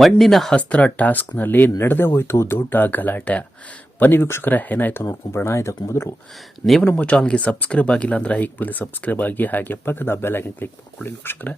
ಮಣ್ಣಿನ ಹಸ್ತ್ರ ಟಾಸ್ಕ್ನಲ್ಲಿ ನಡೆದೇ ಹೋಯಿತು ದೊಡ್ಡ ಗಲಾಟೆ. ಬನ್ನಿ ವೀಕ್ಷಕರ, ಏನಾಯ್ತು ನೋಡ್ಕೊಂಬರೋಣ. ಇದಕ್ಕೂ ಮೊದಲು ನೀವು ನಮ್ಮ ಚಾನಲ್ಗೆ ಸಬ್ಸ್ಕ್ರೈಬ್ ಆಗಿಲ್ಲ ಅಂದ್ರೆ ಹೀಗೆ ಮೇಲೆ ಸಬ್ಸ್ಕ್ರೈಬ್ ಆಗಿ ಹಾಗೆ ಪಕ್ಕದ ಬೆಲ್ ಐಕನ್ ಕ್ಲಿಕ್ ಮಾಡ್ಕೊಳ್ಳಿ ವೀಕ್ಷಕರೇ.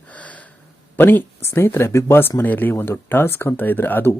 ಬನ್ನಿ ಸ್ನೇಹಿತರೆ, ಬಿಗ್ ಬಾಸ್ ಮನೆಯಲ್ಲಿ ಒಂದು ಟಾಸ್ಕ್ ಅಂತ ಇದ್ರೆ ಅದು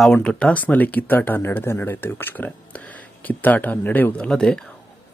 ಆ ಒಂದು ಟಾಸ್ಕ್ನಲ್ಲಿ ಕಿತ್ತಾಟ ನಡೆದೇ ನಡೆಯುತ್ತೆ ವೀಕ್ಷಕರೇ. ಕಿತ್ತಾಟ ನಡೆಯುವುದಲ್ಲದೆ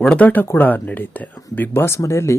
ಒಡದಾಟ ಕೂಡ ನಡೆಯುತ್ತೆ. ಬಿಗ್ ಬಾಸ್ ಮನೆಯಲ್ಲಿ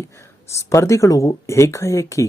ಸ್ಪರ್ಧಿಗಳು ಏಕಾಏಕಿ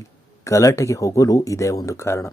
ಗಲಾಟೆಗೆ ಹೋಗಲು ಇದೇ ಒಂದು ಕಾರಣ.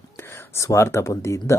ಸ್ವಾರ್ಥ ಬಂದಿಯಿಂದ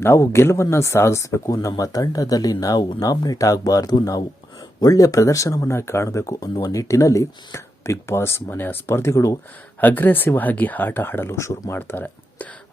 ನಾವು ಗೆಲುವನ್ನು ಸಾಧಿಸಬೇಕು. ನಮ್ಮ ತಂಡದಲ್ಲಿ ನಾವು ನಾಮಿನೇಟ್ ಆಗಬಾರ್ದು. ನಾವು ಒಳ್ಳೆಯ ಪ್ರದರ್ಶನವನ್ನು ಕಾಣಬೇಕು ಅನ್ನುವ ನಿಟ್ಟಿನಲ್ಲಿ ಬಿಗ್ ಬಾಸ್ ಮನೆಯ ಸ್ಪರ್ಧಿಗಳು ಅಗ್ರೆಸಿವ್ ಆಗಿ ಆಟ ಆಡಲು ಶುರು ಮಾಡ್ತಾರೆ.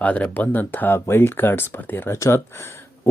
ಆದರೆ ಬಂದಂತಹ ವೈಲ್ಡ್ ಕಾರ್ಡ್ ಸ್ಪರ್ಧೆ ರಜತ್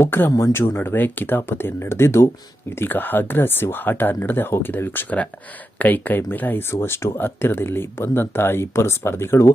ಉಗ್ರ ಮಂಜು ನಡುವೆ ಕಿತಾಪತಿ ನಡೆದಿದ್ದು, ಇದೀಗ ಅಗ್ರೆಸಿವ್ ಆಟ ನಡೆದೇ ಹೋಗಿದೆ ವೀಕ್ಷಕರ. ಕೈ ಕೈ ಮಿಲಾಯಿಸುವಷ್ಟು ಹತ್ತಿರದಲ್ಲಿ ಬಂದಂತಹ ಇಬ್ಬರು ಸ್ಪರ್ಧಿಗಳು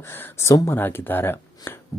ಸುಮ್ಮನಾಗಿದ್ದಾರೆ.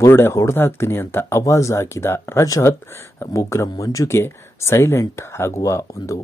ಬುರುಡೆ ಹೊಡೆದಾಗ್ತೀನಿ ಅಂತ ಅವಾಜ್ ಹಾಕಿದ ರಜತ್, ಉಗ್ರ ಮಂಜುಗೆ ಸೈಲೆಂಟ್ ಆಗುವ ಒಂದು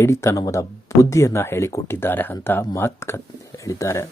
ಏಡಿತನವಾದ ಬುದ್ಧಿಯನ್ನ ಹೇಳಿಕೊಟ್ಟಿದ್ದಾರೆ ಅಂತ ಮಾತುಕತೆ ಹೇಳಿದ್ದಾರೆ.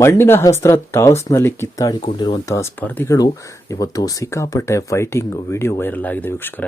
ಮಣ್ಣಿನ ಹಸ್ತ್ರ ಟಾಸ್ನಲ್ಲಿ ಕಿತ್ತಾಡಿಕೊಂಡಿರುವಂತಹ ಸ್ಪರ್ಧಿಗಳು ಇವತ್ತು ಸಿಕ್ಕಾಪಟ್ಟೆ ಫೈಟಿಂಗ್ ವಿಡಿಯೋ ವೈರಲ್ ಆಗಿದೆ ವೀಕ್ಷಕರ.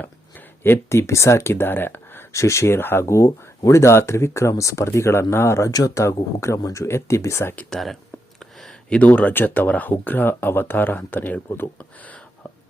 ಎತ್ತಿ ಬಿಸಾಕಿದ್ದಾರೆ. ಶಿಶಿರ್ ಹಾಗೂ ಉಳಿದ ತ್ರಿವಿಕ್ರಮ್ ಸ್ಪರ್ಧಿಗಳನ್ನ ರಜತ್ ಹಾಗೂ ಉಗ್ರ ಮಂಜು ಎತ್ತಿ ಬಿಸಾಕಿದ್ದಾರೆ. ಇದು ರಜತ್ ಅವರ ಉಗ್ರ ಅವತಾರ ಅಂತಲೇ ಹೇಳ್ಬೋದು.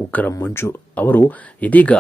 ಉಗ್ರ ಮಂಜು ಅವರು ಇದೀಗ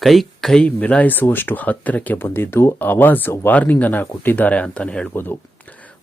ಕೈ ಕೈ ಮಿಲಾಯಿಸುವಷ್ಟು ಹತ್ತಿರಕ್ಕೆ ಬಂದಿದ್ದು ಅವಾಜ್ ವಾರ್ನಿಂಗ್ ಅನ್ನ ಕೊಟ್ಟಿದ್ದಾರೆ ಅಂತಲೇ ಹೇಳ್ಬೋದು.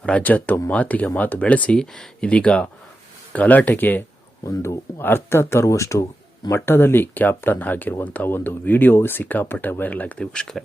ರಜತ್ ಮಾತಿಗೆ ಮಾತು ಬೆಳೆಸಿ ಇದೀಗ ಗಲಾಟೆಗೆ ಒಂದು ಅರ್ಥ ತರುವಷ್ಟು ಮಟ್ಟದಲ್ಲಿ ಕ್ಯಾಪ್ಟನ್ ಆಗಿರುವಂತಹ ಒಂದು ವಿಡಿಯೋ ಸಿಕ್ಕಾಪಟ್ಟೆ ವೈರಲ್ ಆಗಿದೆ ವೀಕ್ಷಕರೇ.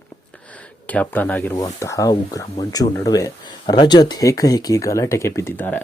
ಕ್ಯಾಪ್ಟನ್ ಆಗಿರುವಂತಹ ಉಗ್ರ ಮಂಜು ನಡುವೆ ರಜತ್ ಏಕಏಕಿ ಗಲಾಟೆಗೆ ಬಿದ್ದಿದ್ದಾರೆ.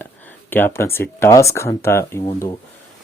ಕ್ಯಾಪ್ಟನ್ಸಿ ಟಾಸ್ಕ್ ಅಂತ ಈ ಒಂದು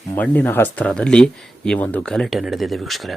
ಮಣ್ಣಿನ ಅಸ್ತ್ರದಲ್ಲಿ ಈ ಒಂದು ಗಲಾಟೆ ನಡೆದಿದೆ ವೀಕ್ಷಕರೇ.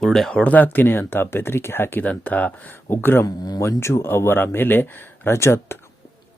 ಬುರುಡೆ ಹೊಡೆದಾಗ್ತೀನಿ ಅಂತ ಬೆದರಿಕೆ ಹಾಕಿದಂಥ ಉಗ್ರ ಮಂಜು ಅವರ ಮೇಲೆ ರಜತ್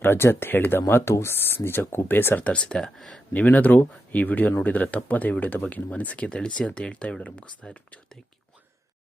ರಜತ್ ಹೇಳಿದ ಮಾತು ನಿಜಕ್ಕೂ ಬೇಸರ ತರಿಸಿದೆ. ನೀವೇನಾದರೂ ಈ ವಿಡಿಯೋ ನೋಡಿದರೆ ತಪ್ಪದೇ ವಿಡಿಯೋದ ಬಗ್ಗೆ ಅನಿಸಿಕೆ ತಿಳಿಸಿ ಅಂತ ಹೇಳ್ತಾ ವಿಡಿಯೋ ಮುಗಿಸ್ತಾ ಥ್ಯಾಂಕ್ ಯು